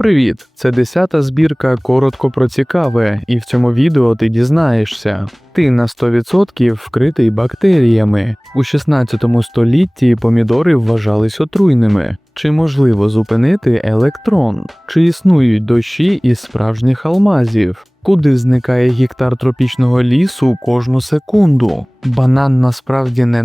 Привіт! Це десята збірка коротко про цікаве, і в цьому відео ти дізнаєшся. Ти на 100% вкритий бактеріями. У 16 столітті помідори вважались отруйними. Чи можливо зупинити електрон? Чи існують дощі із справжніх алмазів? Куди зникає гектар тропічного лісу кожну секунду? Банан насправді не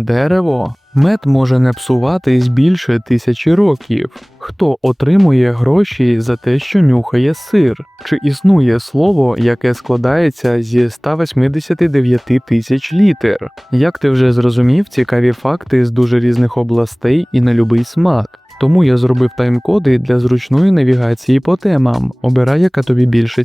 дерево? Мед може не псуватись більше тисячі років. Хто отримує гроші за те, що нюхає сир? Чи існує слово, яке складається зі 189 тисяч літер? Як ти вже зрозумів, цікаві факти з дуже різних областей і на любий смак. Тому я зробив тайм-коди для зручної навігації по темам. Обирай, яка тобі більше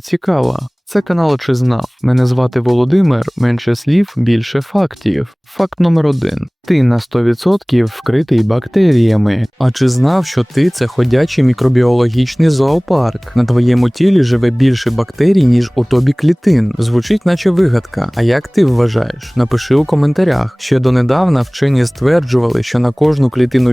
цікава. Це канал Чи знав. Мене звати Володимир. Менше слів, більше фактів. Факт номер один: ти на 100% вкритий бактеріями. А чи знав, що ти це ходячий мікробіологічний зоопарк? На твоєму тілі живе більше бактерій, ніж у тобі клітин. Звучить, наче вигадка. А як ти вважаєш? Напиши у коментарях. Ще донедавна вчені стверджували, що на кожну клітину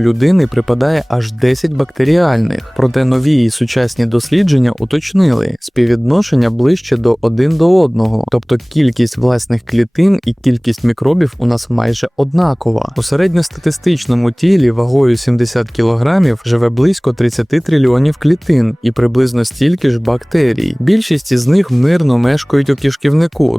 людини припадає аж 10 бактеріальних. Проте нові і сучасні дослідження уточнили співвідношення ближче до один до одного, тобто кількість власних клітин і кількість мікробів у нас майже однакова. У середньостатистичному тілі вагою 70 кг живе близько 30 трильйонів клітин і приблизно стільки ж бактерій. Більшість із них мирно мешкають у кишківнику,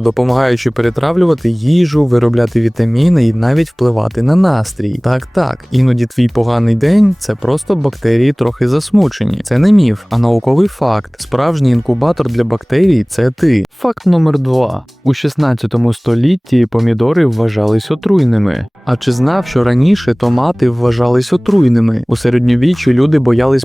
допомагаючи перетравлювати їжу, виробляти вітаміни і навіть впливати на настрій. Так, так, іноді твій поганий день це просто бактерії трохи засмучені. Це не міф, а науковий факт. Справжній інкубатор для бактерій це ти. Факт номер 2. У 16 столітті помідори вважались отруйними. А чи знав, що раніше томати вважались отруйними? У середньовіччі люди боялись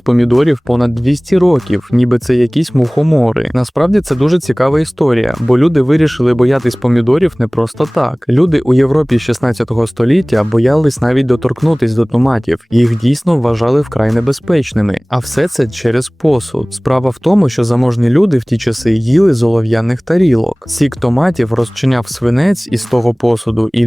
помідорів понад 200 років, ніби це якісь мухомори. Насправді це дуже цікава історія, бо люди вирішили боятись помідорів не просто так. Люди у Європі 16 століття боялись навіть доторкнутись до томатів, їх дійсно вважали вкрай небезпечними. А все це через посуд. Справа в тому, що заможні люди в ті часи їли з олов'яних тарілок. Сік томатів розчиняв свинець із того посуду, і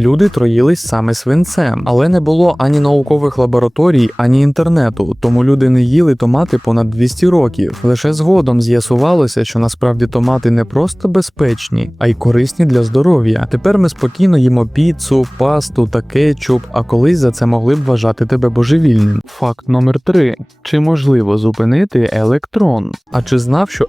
люди троїлись саме свинцем. Але не було ані наукових лабораторій, ані інтернету, тому люди не їли томати понад 200 років. Лише згодом з'ясувалося, що насправді томати не просто безпечні, а й корисні для здоров'я. Тепер ми спокійно їмо піцу, пасту та кетчуп, а колись за це могли б вважати тебе божевільним. Факт номер 3. Чи можливо зупинити електрон? А чи знав, що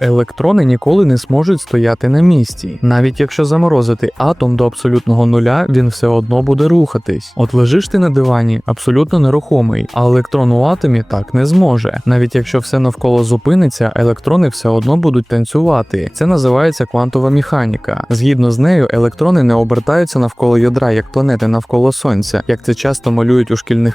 електрони ніколи не зможуть стояти на місці? Навіть якщо заморозити атом до абсолютного нуля, він все одно буде рухатись. От лежиш ти на дивані, абсолютно нерухомий, а електрон у атомі так не зможе. Навіть якщо все навколо зупиниться, електрони все одно будуть танцювати. Це називається квантова механіка. Згідно з нею, електрони не обертаються навколо ядра, як планети навколо сонця, як це часто малюють у шкільних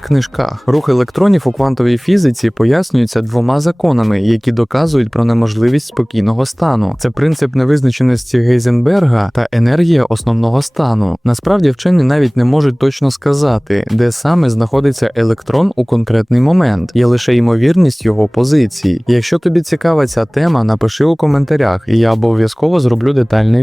книжках. Рух електронів у квантовій фізиці пояснюється двома законами, які доказують про неможливість спокійного стану. Це принцип невизначеності Гейзенберга та енергія основного стану. Насправді вчені навіть не можуть точно сказати, де саме знаходиться електрон у конкретний момент. Є лише ймовірність його позиції. Якщо тобі цікава ця тема, напиши у коментарях, і я обов'язково зроблю детальне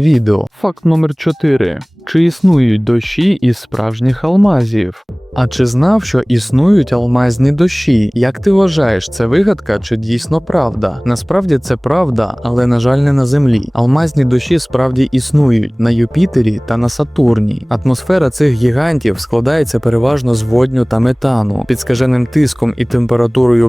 відео. Факт номер 4. Чи існують дощі із справжніх алмазів? А чи знав, що існують алмазні дощі? Як ти вважаєш, це вигадка чи дійсно правда? Насправді це правда, але на жаль, не на землі. Алмазні дощі справді існують на Юпітері та на Сатурні. Атмосфера цих гігантів складається переважно з водню та метану. Під скаженим тиском і температурою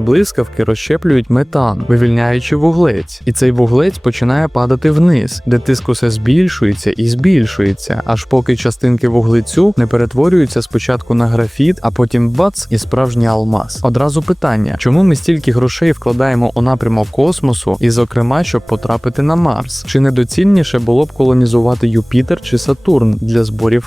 блискавки розщеплюють метан, вивільняючи вуглець. І цей вуглець починає падати вниз, де тиск усе збільшується і збільшується, аж поки частинки вуглецю не перетворюються спочатку на графіт, а потім бац і справжній алмаз. Одразу питання: чому ми стільки грошей вкладаємо у напрямок космосу, і, зокрема, щоб потрапити на Марс? Чи недоцільніше було б колонізувати Юпітер чи Сатурн для зборів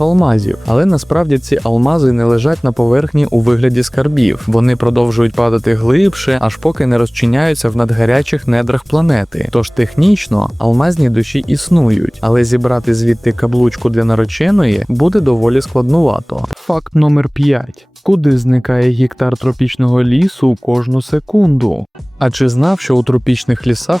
алмазів? Але насправді ці алмази не лежать на поверхні у вигляді скарбів. Вони продовжують падати глибше, аж поки не розчиняються в надгарячих недрах планети. Тож технічно алмазні душі існують, але зібрати звідти каблучку для нареченої буде доволі складнувато. Факт номер 5. Куди зникає гектар тропічного лісу кожну секунду? А чи знав, що у тропічних лісах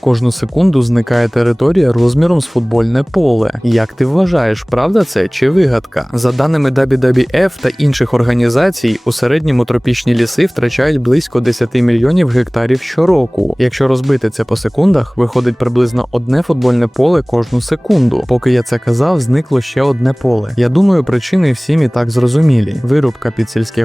кожну секунду зникає територія розміром з футбольне поле? Як ти вважаєш, правда це чи вигадка? За даними WWF та інших організацій, у середньому тропічні ліси втрачають близько 10 мільйонів гектарів щороку. Якщо розбити це по секундах, виходить приблизно одне футбольне поле кожну секунду. Поки я це казав, зникло ще одне поле. Я думаю, причини всім і так зрозумілі: вирубка під сільське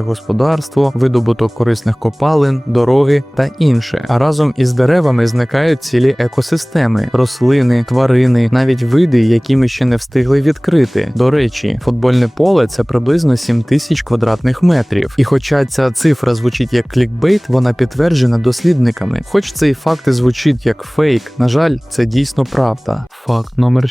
господарство, видобуток корисних копалин, дороги та інше. Разом із деревами зникають цілі екосистеми, рослини, тварини, навіть види, які ми ще не встигли відкрити. До речі, футбольне поле це приблизно 7 тисяч квадратних метрів. І хоча ця цифра звучить як клікбейт, вона підтверджена дослідниками. Хоч цей факт і звучить як фейк, на жаль, це дійсно правда. Факт номер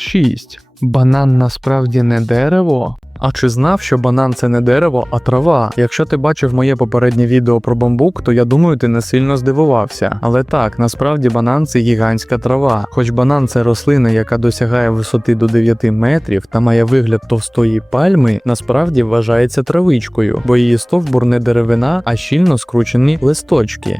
6. Банан насправді не дерево. А чи знав, що банан це не дерево, а трава? Якщо ти бачив моє попереднє відео про бамбук, то я думаю, ти не сильно здивувався. Але так, насправді банан це гігантська трава. Хоч банан це рослина, яка досягає висоти до 9 метрів та має вигляд товстої пальми, насправді вважається травичкою, бо її стовбур не деревина, а щільно скручені листочки.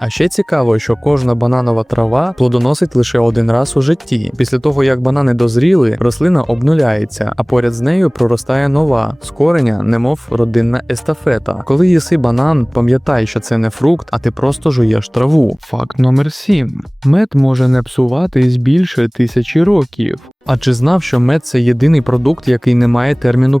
А ще цікаво, що кожна бананова трава плодоносить лише один раз у житті. Після того як банани дозріли, рослина обнуляється, а поряд з нею проростає нова з кореня, немов родинна естафета. Коли їси банан, пам'ятай, що це не фрукт, а ти просто жуєш траву. Факт номер 7. Мед може не псувати більше тисячі років. А чи знав, що мед це єдиний продукт, який не має терміну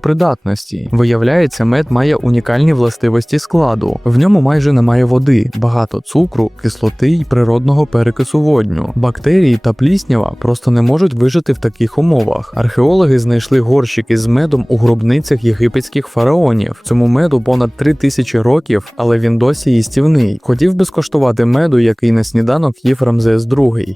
придатності? Виявляється, мед має унікальні властивості складу. В ньому майже немає води, багато цукру, кислоти й природного перекису водню. Бактерії та пліснява просто не можуть вижити в таких умовах. Археологи знайшли горщики з медом у гробницях єгипетських фараонів. Цьому меду понад три тисячі років, але він досі їстівний. Хотів би скоштувати меду, який на сніданок їв Рамзес II.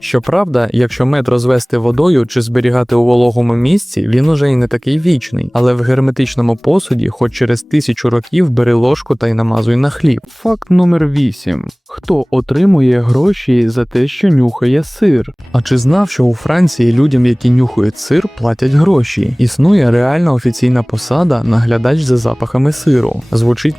Щоправда, якщо мед розвести водою чи зберігати зберігати у вологому місці, він уже й не такий вічний, але в герметичному посуді, хоч через тисячу років, бери ложку та й намазуй на хліб. Факт номер 8. Хто отримує гроші за те, що нюхає сир? А чи знав, що у Франції людям, які нюхають сир, платять гроші? Існує реальна офіційна посада наглядач за запахами сиру. Звучить,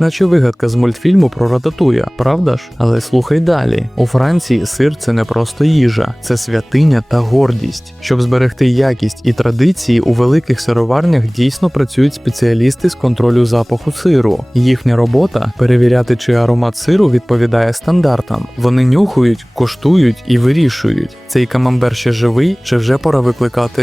наче вигадка з мультфільму про рататуя, правда ж? Але слухай далі: у Франції сир це не просто їжа, це святиня та гордість. Щоб зберегти якість і традиції, у великих сироварнях дійсно працюють спеціалісти з контролю запаху сиру. Їхня робота перевіряти, чи аромат сиру відповідає стандартам. Вони нюхають, коштують і вирішують. Цей камамбер ще живий, чи вже пора викликати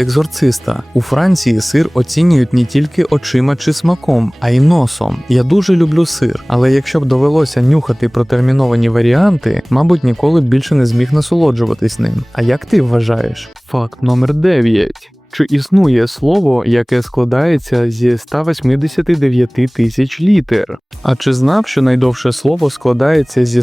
екзорциста. У Франції сир оцінюють не тільки очима чи смаком, а й носом. Я дуже люблю сир, але якщо б довелося нюхати протерміновані варіанти, мабуть, ніколи б більше не зміг насолоджуватись ним. А як ти вважаєш? Факт номер 9. Чи існує слово, яке складається зі 189 тисяч літер? А чи знав, що найдовше слово складається зі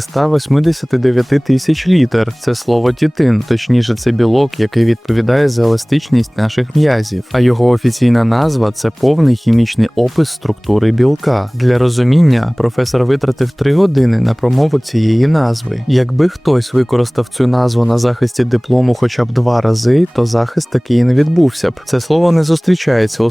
189 тисяч літер? Це слово тітин, точніше, це білок, який відповідає за еластичність наших м'язів, а його офіційна назва це повний хімічний опис структури білка. Для розуміння професор витратив 3 години на промову цієї назви. Якби хтось використав цю назву на захисті диплому хоча б два рази, то захист такий не відбувся б. Це слово не зустрічається у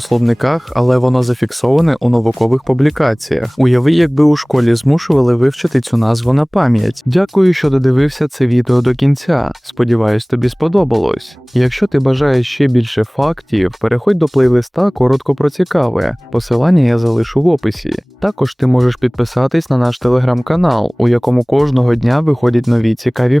словниках, але воно зафіксоване у наукових публікаціях. Уяви, якби у школі змушували вивчити цю назву на пам'ять. Дякую, що додивився це відео до кінця. Сподіваюсь, тобі сподобалось. Якщо ти бажаєш ще більше фактів, переходь до плейлиста коротко про цікаве. Посилання я залишу в описі. Також ти можеш підписатись на наш телеграм-канал, у якому кожного дня виходять нові цікаві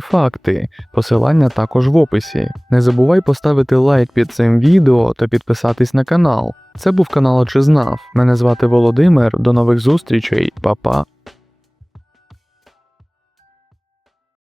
факти. Посилання також в описі. Не забувай поставити лайк під цим відео та підписатись на канал. Це був канал «А Чи знав. Мене звати Володимир. До нових зустрічей, Па-па.